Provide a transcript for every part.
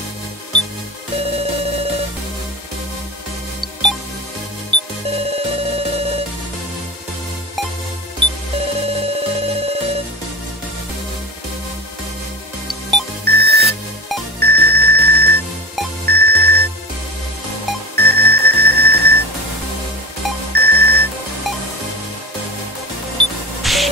Yeah.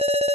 you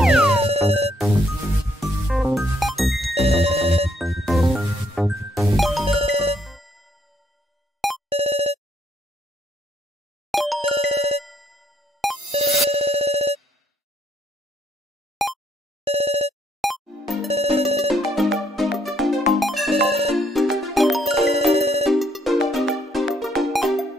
Woo!